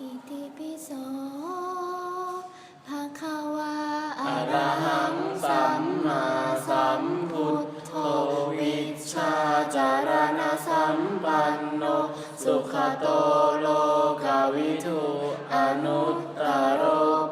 อิติปิโสภะคะวะอะระหังสัมมาสัมพุทโธวิชชาจารณะสัมปันโน สุขโตโลกาวิทูอนุตตโร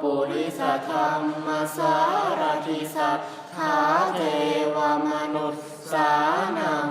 ปุริสธรรมสารทิสัทธาเทวมนุษย์สานัง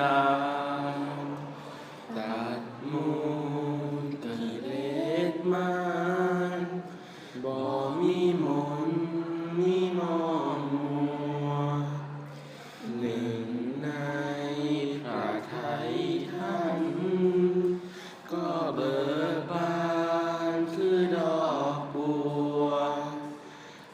ธา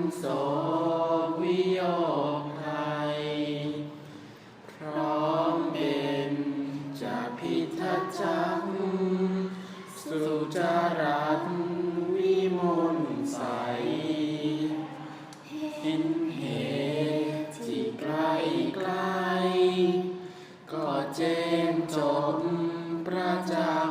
พ้นโ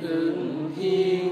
พึ่งพิง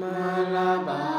มาลาบา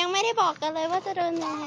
ยังไม่ได้บอกกันเลยว่าจะเดินยังไง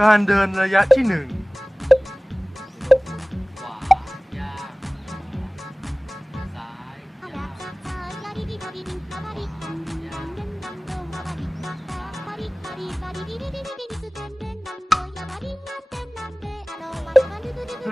การเดินระยะที่หนึ่ง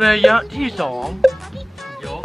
ระยะที่สองยก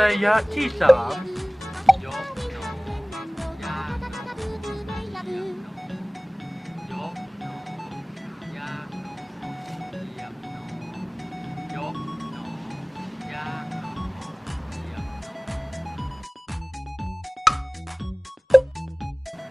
ระยะที่สาม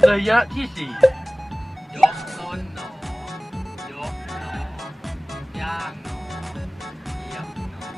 ระยะที่สี่ยกต้นหนอยกหนอย่างหนอเหยียบหนอ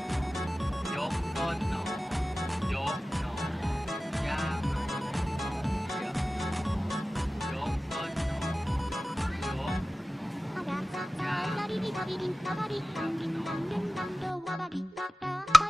ยกต้นหนอยกหนอย่างหนอเหยียบหนอยกต้นหนอยกย่างหยียบห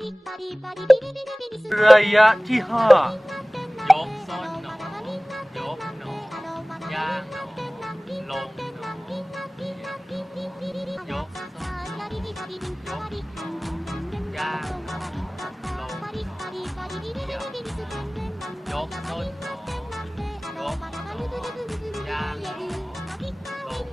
นระยะที่ห้า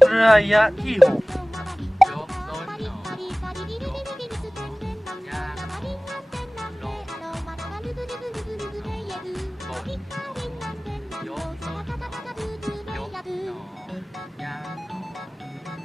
Raya Hijo.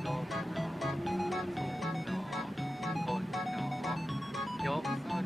Thank you. よっ。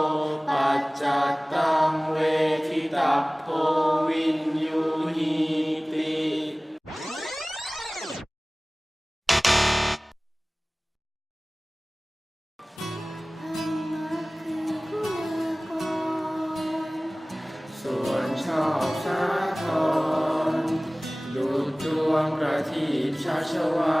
กิจชาชวา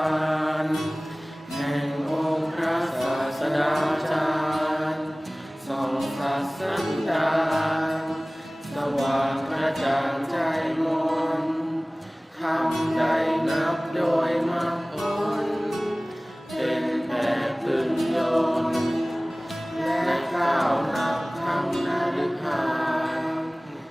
น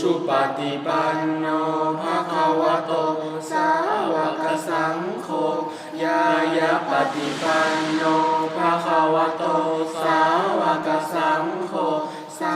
สุปฏิปันโนภะคะวะโต สาวกสังโฆ ยายาปฏิปันโนภะคะวะโต สาวกสังโฆสา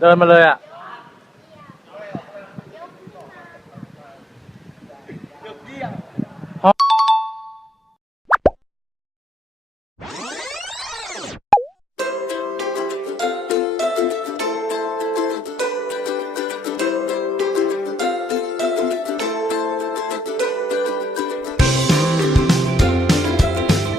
เดินมาเลยอะ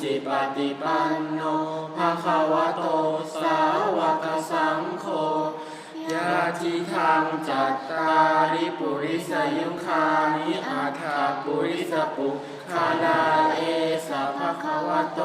สิปฏิปันโนภาคาวโตสาวกสังโฆยาทิทางจัตตาริปุริสยุคานิอาถาปุริสปุคานาเอสัพพะวโต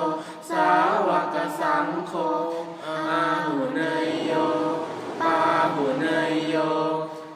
สาวกสังโฆอาหุเนยโยปาหุเนยโย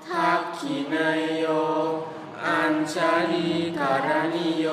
ทักขิเนยโย อัญชลีารณิโย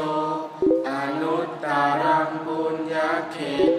and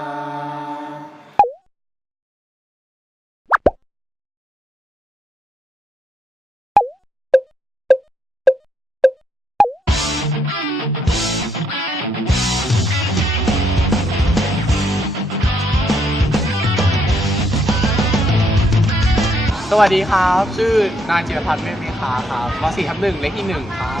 วัสดีครับ ชื่อนายจิรพัฒน์เมฆเมฆาครับมสี่ทับหนึ่งเลขที่หนึ่งครับ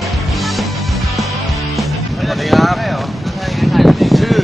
สวัสดีครับชื่อ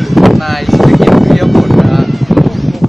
นายสุภกิจเพียบุตรนะฮะ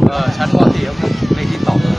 เอ่อชั้นป .4 ครับเลขที่สองสวั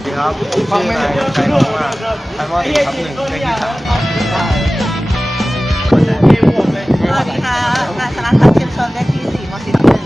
สดีครับชื่อนายชัยทองมาชั้นป .4 ทับหนึ่งเลขที่สามครับสวัสดีค่ะนายธนทัศน์เชียมชนเลขที่สี่มสิบหนึ่ง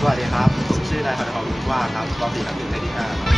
สวัสดีครับ ผมชื่อนายพันธรว่าครับป .4 ทับหนึ่งเลขที่ห้าครับ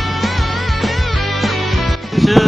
ชื่อ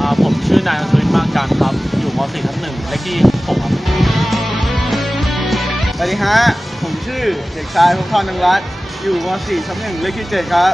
อ่าผมชื่อนายอัศวินมากการครับ อยู่มสี่ทับหนึ่งเลขที่หกครับสวัสดีฮะผมชื่อเด็กชายพงศ์ธรนังรัตน์อยู่ม .4 ชั้นหนึ่งเลขที่7ครับ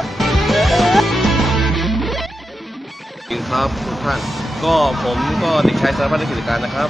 จริงครับทุกท่านก็ผมก็เด็กชายสารพัฒน์กิจการนะครับ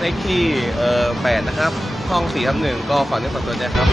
เลขที่เอ่อแปดนะครับ ห้องสี่ทับหนึ่งก็ฝากเนื้อฝากตัวด้วยครับ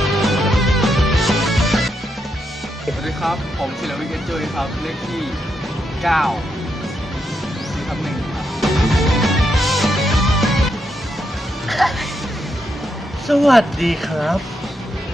สวัสดีครับ ผมศิลวิทย์เกจจุยครับ เลขที่เก้าสี่ทับหนึ่งครับ สวัสดีครับ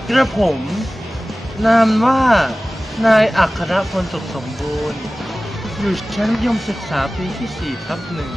กระผม นามว่านายอัครพลสุขสมบูรณ์ อยู่ชั้นมัธยมศึกษาปีที่4ทับหนึ่ง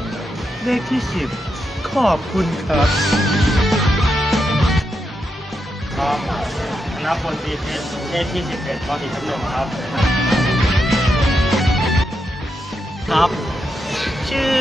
เลขที่ 10 ขอบคุณครับ ครับคณะปฏิเทศเลขที่ 11ปฏิจำหนึ่งครับ ครับ ชื่อ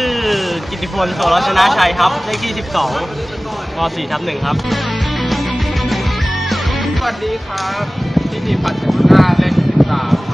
กิติพลโสรชนะชัยครับ เลขที่ 12ป4ทับหนึ่งครับ สวัสดีครับทิติพัฒน์ชนาเลขที่13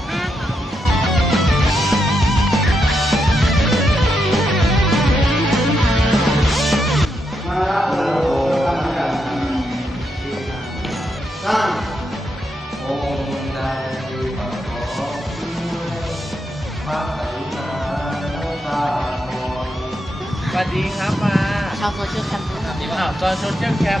าวจอยโซเชียลแคป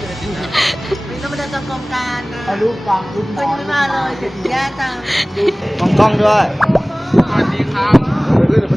วันนี้เรามาเดินจงกรมกันนะเอารูปฟังรูปเฮ้ยไม่มาเลยแย่จังมองกล้องด้วย สวัสดีครับ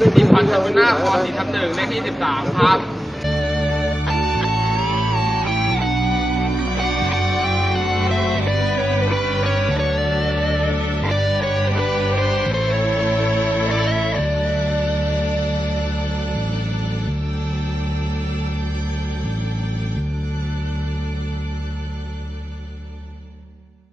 ทิติพัฒน์จันทนาปสี่ทับหนึ่งเลขที่สิบสามครับ